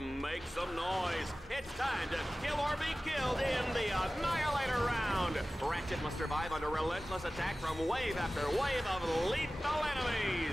Make some noise. It's time to kill or be killed in the Annihilator round. Ratchet must survive under relentless attack from wave after wave of lethal enemies.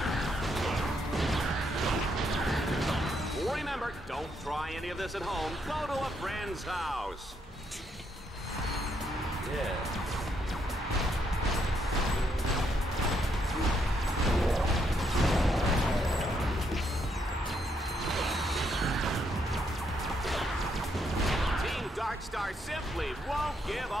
Darkstar simply won't give up.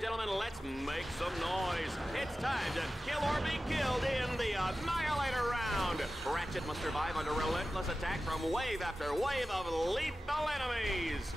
Gentlemen, let's make some noise. It's time to kill or be killed in the Annihilator round. Ratchet must survive under relentless attack from wave after wave of lethal enemies.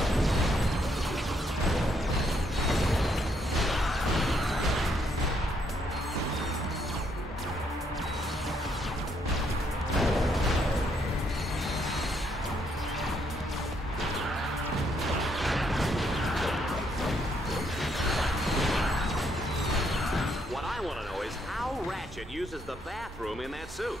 Bathroom in that suit.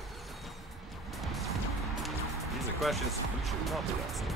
These are questions you should not be asking.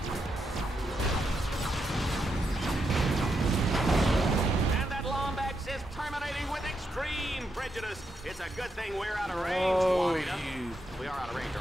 And that Lombax is terminating with extreme prejudice. It's a good thing we're out of range, Oh, We are out of range,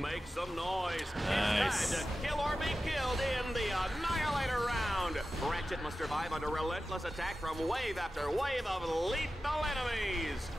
make some noise. Nice. It's time to kill or be killed in the Annihilator round. Ratchet must survive under relentless attack from wave after wave of lethal enemies.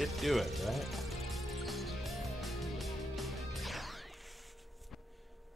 Did do it, right?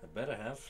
I better have.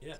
Yeah,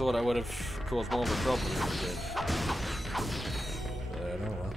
Thought I would have caused more of a problem than I did. But oh well.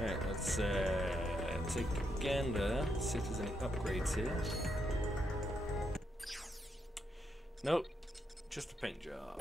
Alright, let's uh, take a gander, see if there's any upgrades here. Nope, just a paint job.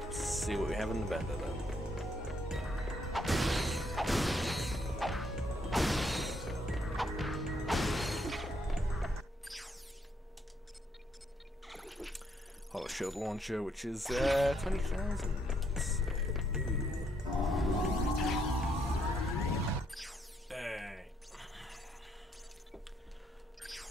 Let's see what we have in the vendor then. Launcher, which is uh, 20,000.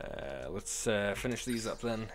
Uh, let's uh, finish these up then.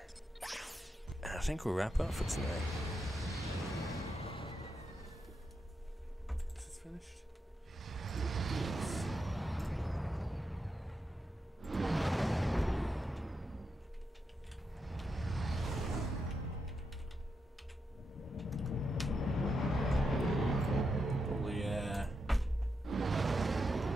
And I think we'll wrap up for tonight.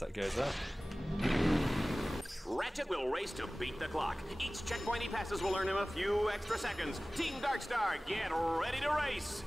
Once that goes up. Ratchet will race to beat the clock. Each checkpoint he passes will earn him a few extra seconds. Team Darkstar, get ready to race.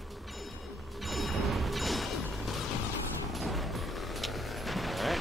Alright.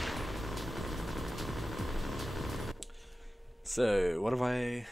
So, what have I.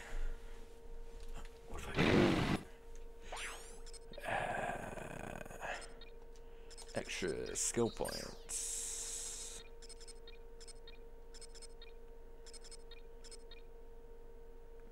What have I. Uh, extra skill points.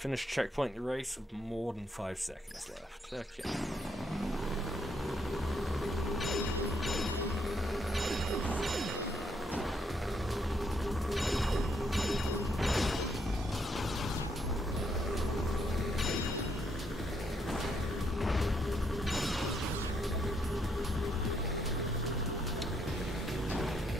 Finish checkpoint the race with more than five seconds left. Okay.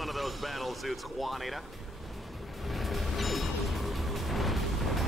One of those battle suits, Juanita.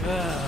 Ah.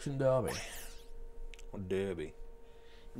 Destruction Derby. Derby.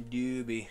Derby.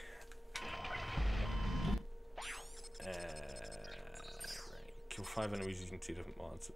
Uh, right. Kill five enemies using two different mods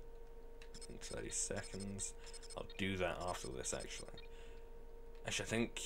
in 30 seconds. I'll do that after this actually. Actually, I think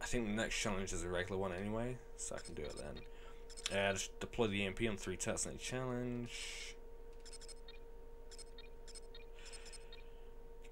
I think the next challenge is a regular one anyway, so I can do it then. Uh, just deploy the EMP on three tests in a challenge.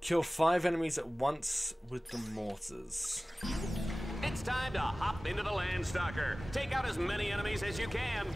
Kill five enemies at once with the mortars. It's time to hop into the Landstalker. Take out as many enemies as you can.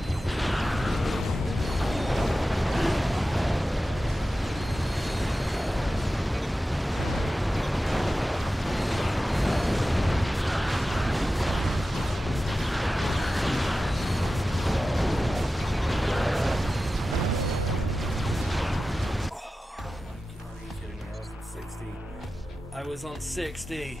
Was on 60.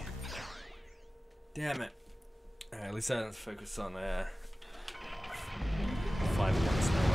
Damn it. Alright, at least I didn't focus on uh, five minutes now.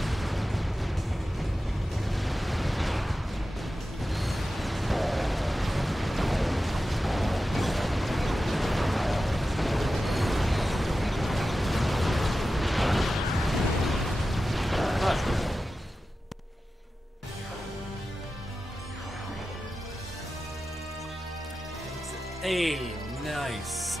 Hey, nice.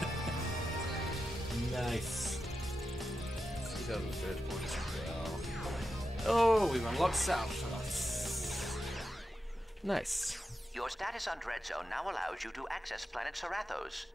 nice. 2030 points. Oh, we've unlocked South. Nice. Your status on Dread Zone now allows you to access planet Sarathos.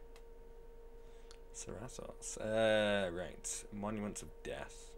Seratos. Uh, right. Monuments of Death.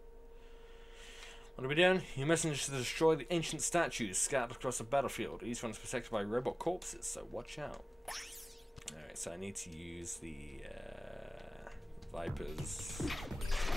What are we doing? Your message is to destroy the ancient statues scattered across the battlefield. Each one is protected by robot corpses, so watch out. Alright, so I need to use the uh, Vipers.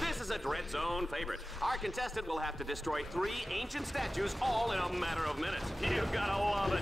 This is a Dread Zone favorite. Our contestant will have to destroy three ancient statues all in a matter of minutes. You gotta love it.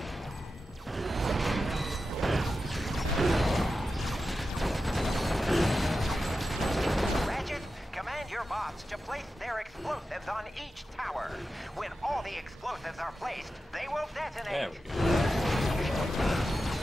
Ratchet, command your bots to place their explosives on each tower. When all the explosives are placed, they will There detonate. we go.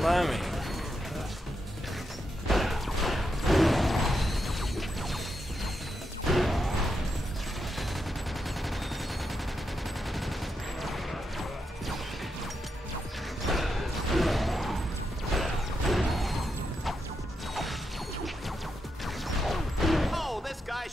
Blimey.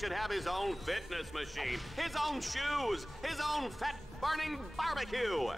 Should have his own fitness machine, his own shoes, his own fat-burning barbecue.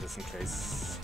Just in case.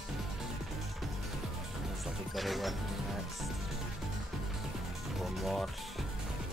Looks like a better weapon next. Or mod.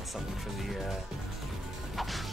Something for the uh,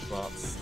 bots.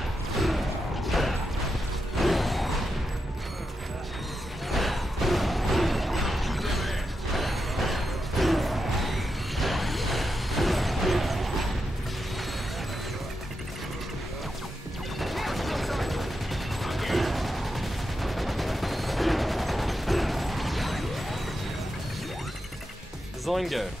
Zoingo.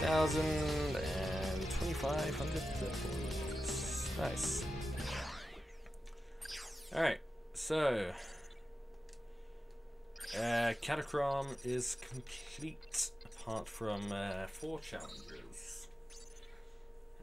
2,000 and 2,500 points. Nice. Alright, so. Uh, Catacrom is complete, apart from uh, four challenges.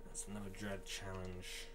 That's another Dread challenge.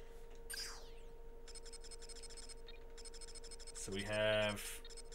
So we have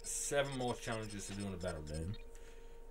seven more challenges to do in the Battle Dome,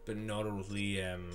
but not all the um,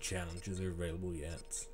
challenges are available yet.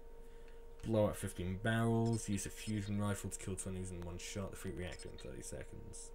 Blow up 15 barrels, use a fusion rifle to kill 20s in one shot, the defeat reactor in 30 seconds.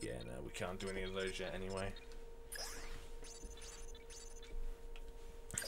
Yeah, no, we can't do any of those yet anyway.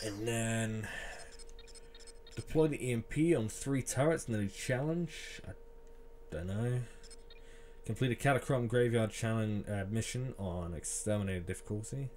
And then deploy the EMP on three turrets in the challenge. I don't know. Complete a Catacrom Graveyard challenge uh, mission on Exterminator difficulty.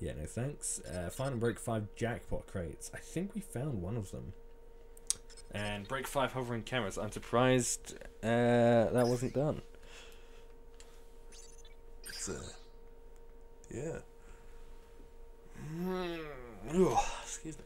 Yeah, no thanks. Uh, find and break five jackpot crates. I think we found one of them. And break five hovering cameras. I'm surprised uh, that wasn't done. It's uh, yeah. Ugh, excuse me.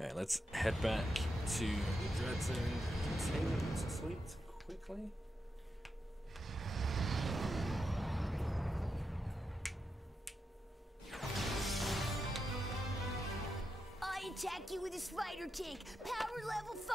Alright, let's head back to the Dread Zone containment suite quickly. Attack you with a spider tank, power level 5.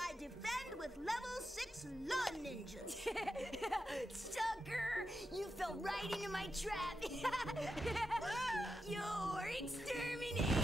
I defend with level 6 lawn ninjas. Sucker! You fell right into my trap. You're exterminated.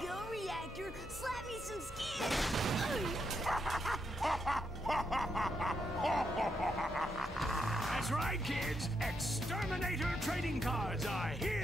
Go, Reactor! Slap me some skin! Right, kids. Exterminator trading cards are here.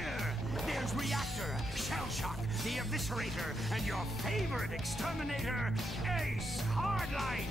There's Reactor, Shell Shock, the Eviscerator, and your favorite exterminator, Ace Hardlight.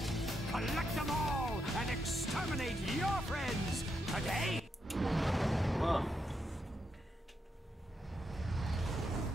Collect them all and exterminate your friends today. Wow.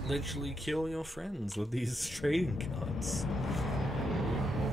Literally kill your friends with these trading cards.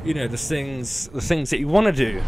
You know the things, the things that you want to do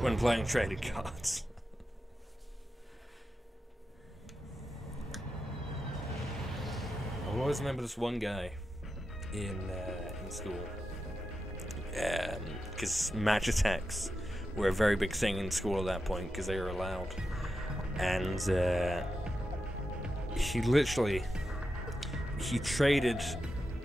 when playing trading cards. I'll always remember this one guy in uh, in school because Match Attax were a very big thing in school at that point because they were allowed, and uh, he literally he traded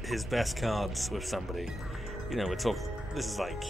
his best cards with somebody. You know, we're talking. This is like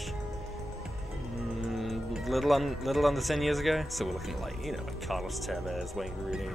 mm, little un, little under ten years ago. So we're looking at like you know like Carlos Tevez, Wayne Rooney,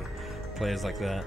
players like that.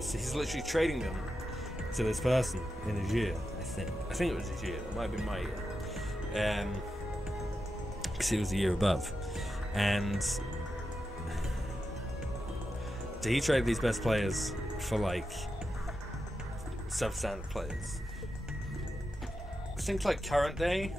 So he's literally trading them to this person in his year. I think. I think it was his year. It might have been my year. Um, because he was a year above, and so he traded these best players for like substandard players. I think like current day,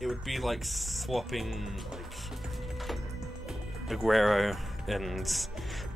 it would be like swapping like Aguero and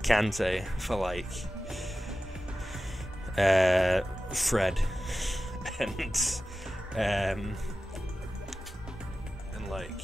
Kante for like uh, Fred and um, and like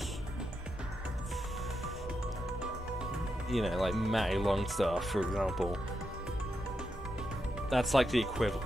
you know like Matty Longstaff for example. That's like the equivalent.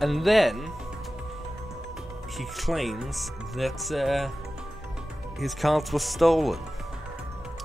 And then he claims that uh, his cards were stolen.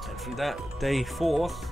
And from that day forth,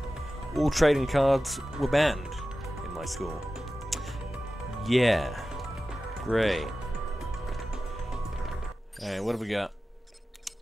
all trading cards were banned my school. Yeah. Great. Alright, what have we got?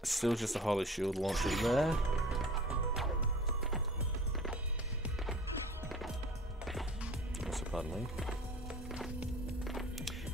Still just a Holoshield launcher there. Also, pardon me.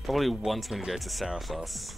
Probably wants me to go to Sarathos.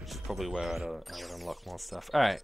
Which is probably where I'd, uh, I would unlock more stuff. Alright.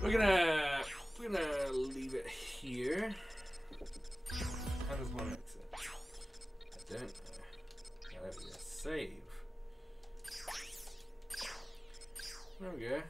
We're gonna we're gonna leave it here. How does one exit? I don't know. Now, there we go. Save. There we go.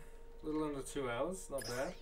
A little under two hours, not bad.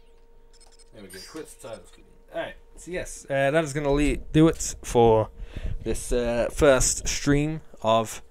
There we go. Quit the title screen. Alright, so yes, uh, that is going to do it for this uh, first stream of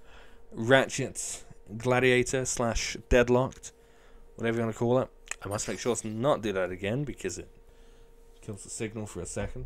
Ratchet Gladiator slash Deadlocked, whatever you want to call it. I must make sure to not do that again because it kills the signal for a second.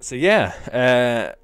So yeah, uh,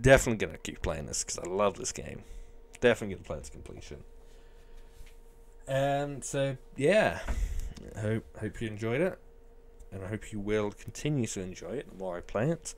definitely going to keep playing this because I love this game. Definitely to play it to completion. And so yeah, hope hope you enjoyed it, and I hope you will continue to enjoy it the more I play it.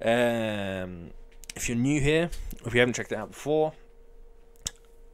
Um, if you're new here, if you haven't checked it out before,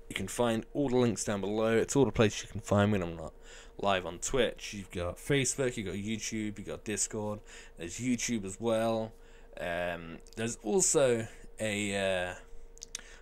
you can find all the links down below. It's all the places you can find me when I'm not live on Twitch. You've got Facebook, you've got YouTube, you've got Discord. There's YouTube as well. Um, there's also a uh,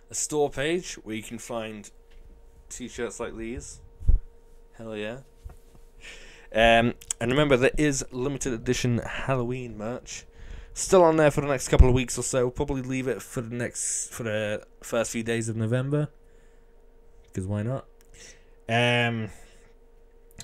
a store page where you can find t-shirts like these. Hell yeah. Um, and remember, there is limited edition Halloween merch still on there for the next couple of weeks or so. We'll probably leave it for the next for the first few days of November. Because why not? Um,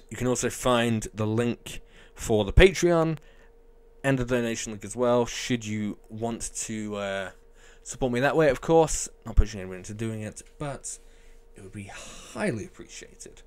you can also find the link for the Patreon and the donation link as well. Should you want to uh, support me that way, of course. Not pushing anyone into doing it, but it would be highly appreciated.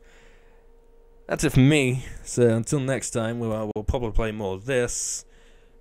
That's it for me. So until next time, we'll, we'll probably play more of this.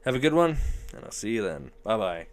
Have a good one, and I'll see you then. Bye bye.